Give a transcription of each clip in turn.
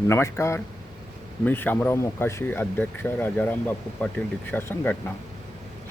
नमस्कार. मी शामराव मोकाशी अध्यक्ष राजाराम बापू पाटील रिक्षा संघटना.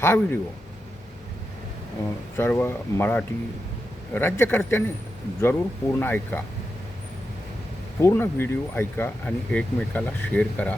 हा व्हिडिओ सर्व मराठी राज्यकर्त्यांनी जरूर पूर्ण ऐका. पूर्ण व्हिडिओ ऐका आणि एकमेकाला शेअर करा.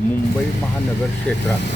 मुंबई महानगर क्षेत्रात.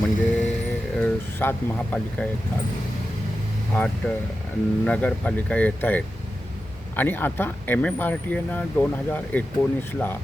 म्हणजे सात महापालिका येतात आठ नगरपालिका येत आहेत. आणि आता एम एम आर टी एनं दोन हजार एकोणीसला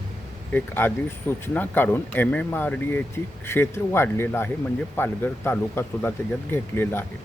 एक आधी सूचना काढून एम एम आर डी एची क्षेत्र वाढलेलं आहे म्हणजे पालघर तालुकासुद्धा त्याच्यात घेतलेला आहे.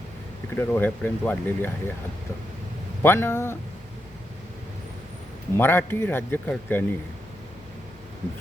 इकडे रोह्यापर्यंत वाढलेली आहे हद्द. पण मराठी राज्यकर्त्यांनी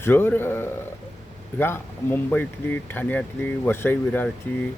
जर या ह्या मुंबईतली ठाण्यातली वसई विरारची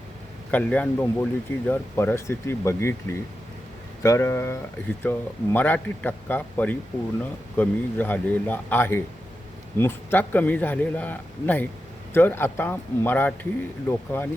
कल्याण डोंबोलीची जर परिस्थिती बघितली तर इथं मराठी टक्का परिपूर्ण कमी झालेला आहे. नुसता कमी झालेला नाही तर आता मराठी लोकांनी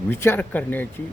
विचार करण्याची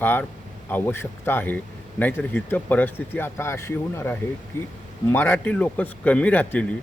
फार आवश्यकता आहे. नाहीतर हिथं परिस्थिती आता अशी होणार आहे की मराठी लोकच कमी राहतील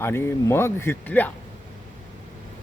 आणि मग हिथल्या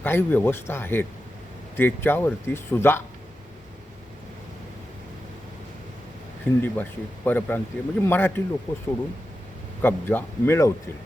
काही व्यवस्था आहेत त्याच्यावरती सुद्धा हिंदी भाषिक परप्रांतीय म्हणजे मराठी लोक सोडून कब्जा मिळवतील.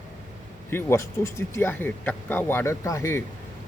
ही वस्तुस्थिती आहे टक्का वाढत आहे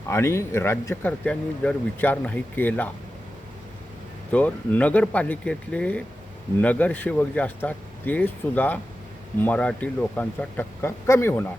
आणि राज्यकर्त्यांनी जर विचार नाही केला तर नगरपालिकेतले नगरसेवक जे असतात ते सुद्धा मराठी लोकांचा टक्का कमी होणार.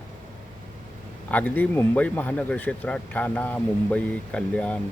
अगदी मुंबई महानगर क्षेत्रात ठाणा मुंबई कल्याण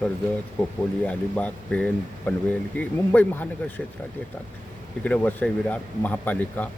कर्जत खोपोली अलिबाग पेण पनवेल ही मुंबई महानगर क्षेत्रात येतात. इकडे वसई विरार महापालिका.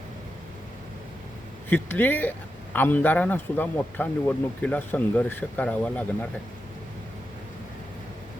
तिथले आमदारांना सुद्धा मोठा निवडणुकीला संघर्ष करावा लागणार आहे.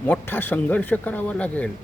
मोठा संघर्ष करावा लागेल.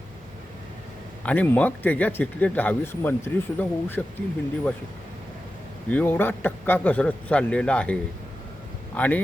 आणि मग त्याच्यात इथले दहावीस मंत्रीसुद्धा होऊ शकतील हिंदी भाषेत एवढा टक्का घसरत चाललेला आहे. आणि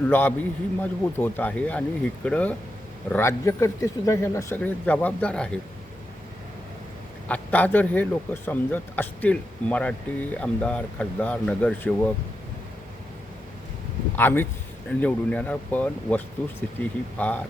लॉबी ही मजबूत होत आहे आणि इकडं राज्यकर्तेसुद्धा ह्याला सगळे जबाबदार आहेत. आत्ता जर हे लोक समजत असतील मराठी आमदार खासदार नगरसेवक आम्हीच निवडून येणार पण वस्तुस्थिती ही फार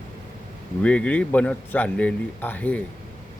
वेगळी बनत चाललेली आहे.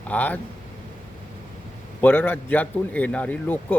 आज परराज्यातून येणारी लोक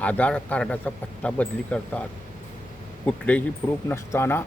आधार कार्डाचा पत्ता बदली करतात. कुठलेही प्रूफ नसताना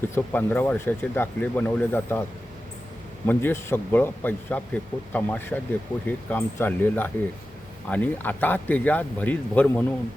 तिथं पंधरा वर्षाचे दाखले बनवले जातात. म्हणजे सगळं पैसा फेको तमाशा देखो हे काम चाललेलं आहे. आणि आता त्याच्यात भरीत भर म्हणून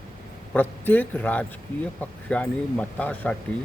प्रत्येक राजकीय पक्षाने मतासाठी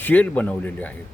शेल बनवलेले आहेत.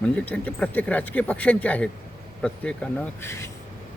म्हणजे त्यांचे प्रत्येक राजकीय पक्षांचे आहेत. प्रत्येकानं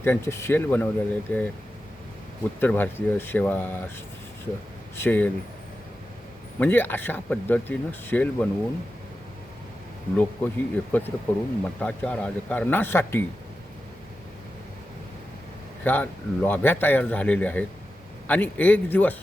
त्यांचे शेल बनवलेले ते उत्तर भारतीय सेवा श- शेल म्हणजे अशा पद्धतीनं शेल बनवून लोक ही एकत्र करून मताच्या राजकारणासाठी ह्या लॉब्या तयार झालेल्या आहेत. आणि एक दिवस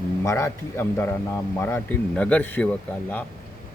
मराठी आमदारांना मराठी नगरसेवकाला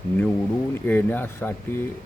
निवडून येण्यासाठी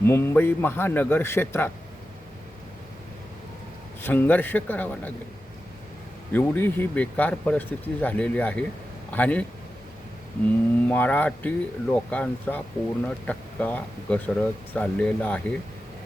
मुंबई महानगर क्षेत्रात संघर्ष करावा लागेल. एवढी ही बेकार परिस्थिती झालेली आहे आणि मराठी लोकांचा पूर्ण टक्का घसरत चाललेला आहे.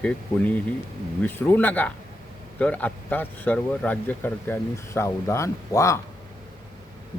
हे कुणीही विसरू नका. तर आत्ताच सर्व राज्यकर्त्यांनी सावधान व्हा.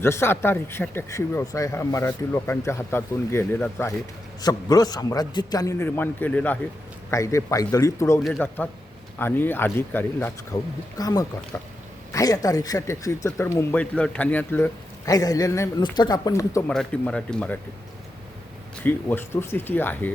जसं आता रिक्षा टॅक्सी व्यवसाय हा मराठी लोकांच्या हातातून गेलेलाच आहे सगळं साम्राज्य त्यांनी निर्माण केलेलं आहे. कायदे पायदळी तुडवले जातात. आणि अधिकारी लाच खाऊन ही कामं करतात. काय आता रिक्षा टॅक्सीचं तर मुंबईतलं ठाण्यातलं काही राहिलेलं नाही. नुसतंच आपण म्हणतो मराठी मराठी मराठी. ही वस्तुस्थिती आहे.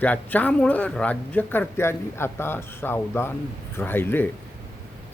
त्याच्यामुळं राज्यकर्त्यांनी आता सावधान राहिले.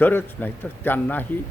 तरच नाही तर त्यांनाही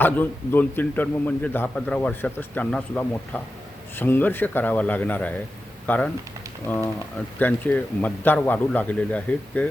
अजून दोन तीन टर्म म्हणजे दहा पंधरा वर्षातच त्यांनासुद्धा मोठा संघर्ष करावा लागणार आहे. कारण त्यांचे मतदार वाढू लागलेले आहेत. ते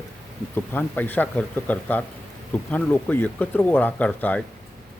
तुफान पैसा खर्च करतात. तुफान लोक एकत्र गोळा करतायत.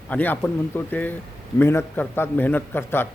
आणि आपण म्हणतो ते मेहनत करतात मेहनत करतात.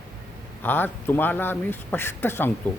आज तुम्हाला मी स्पष्ट सांगतो.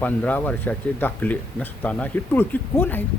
पंधरा वर्षाचे दाखले नसताना ही टुळकी कोण आहे?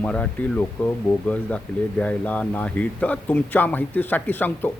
मराठी लोक बोगस दाखले द्यायला नाही तर तुमच्या माहितीसाठी सांगतो.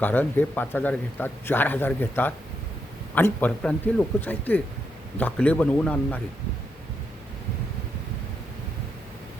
कारण हे पाच हजार घेतात चार हजार घेतात. आणि परप्रांतीय लोकच आहेत ते. दाखले बनवून आणणारे.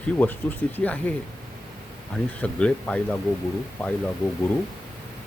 ही वस्तुस्थिती आहे. आणि सगळे पाय लागो गुरु पाय लागो गुरु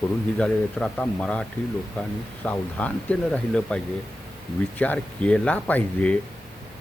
करून ही झालेले तर आता मराठी लोकांनी सावधानतेनं राहिलं पाहिजे विचार केला पाहिजे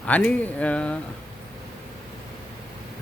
आणि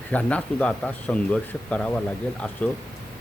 ह्यांनासुद्धा आता संघर्ष करावा लागेल असं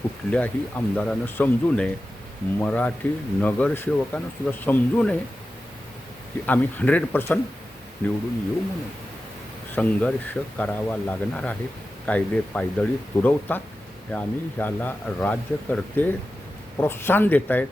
कुठल्याही आमदारानं समजू नये. मराठी नगरसेवकांना सुद्धा समजू नये की आम्ही हंड्रेड पर्सेंट निवडून येऊ म्हणून. संघर्ष करावा लागणार आहे. कायदे पायदळी तुडवतात. आणि ह्याला राज्यकर्ते प्रोत्साहन देत आहेत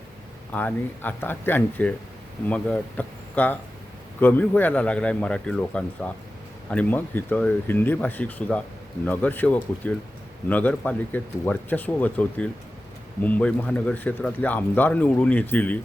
आणि आता त्यांचे मग टक्का कमी व्हायला लागला आहे मराठी लोकांचा. आणि मग इथं हिंदी भाषिकसुद्धा नगरसेवक होतील नगरपालिकेत वर्चस्व वचवतील मुंबई महानगर क्षेत्रातले आमदार निवडून येतील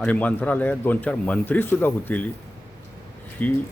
आणि मंत्रालयात दोन चार मंत्रीसुद्धा होतील ही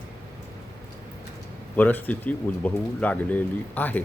परिस्थिती उद्भवू लागलेली आहे.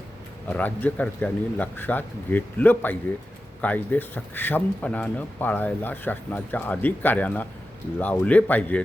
राज्यकर्त्यांनी लक्षात घेतलं पाहिजे कायदे सक्षमपणानं पाळायला शासनाच्या अधिकाऱ्यांना लावले पाहिजेत.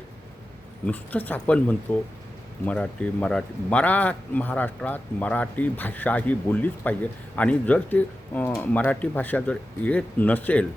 नुसतंच आपण म्हणतो मराठी मराठी मरा महाराष्ट्रात मराठी भाषा ही बोललीच पाहिजे. आणि जर ते मराठी भाषा जर येत नसेल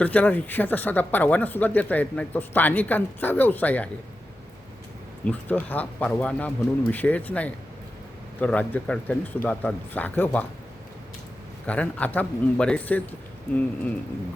तर त्याला रिक्षाचा साधा परवानासुद्धा देता येत नाही. तो स्थानिकांचा व्यवसाय आहे. नुसतं हा परवाना म्हणून विषयच नाही. तर राज्यकर्त्यांनी सुद्धा आता जागं व्हा. कारण आता बरेचसे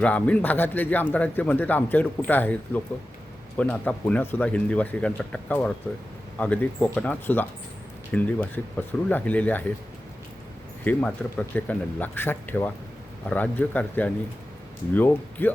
ग्रामीण भागातले जे आमदार आहेत ते म्हणतात आमच्याकडे कुठं आहेत लोक? पण आता पुण्यातसुद्धा हिंदी भाषिकांचा टक्का वाढतो आहे अगदी कोकणातसुद्धा हिंदी भाषिक पसरू लागलेले आहेत. हे मात्र प्रत्येकानं लक्षात ठेवा. राज्यकर्त्यांनी योग्य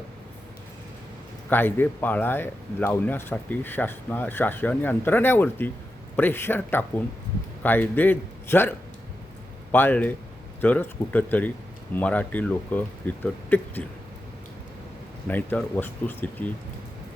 कायदे पाळाय लावण्यासाठी शासना शासन यंत्रणेवरती प्रेशर टाकून कायदे जर पाळले तरच कुठंतरी मराठी लोक इथं टिकतील. नाहीतर वस्तुस्थिती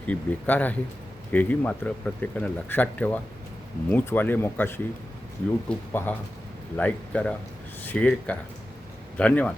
ही बेकार आहे. हेही मात्र प्रत्येकानं लक्षात ठेवा. मूचवाले मोकाशी यूट्यूब पहा लाईक करा शेअर करा. धन्यवाद.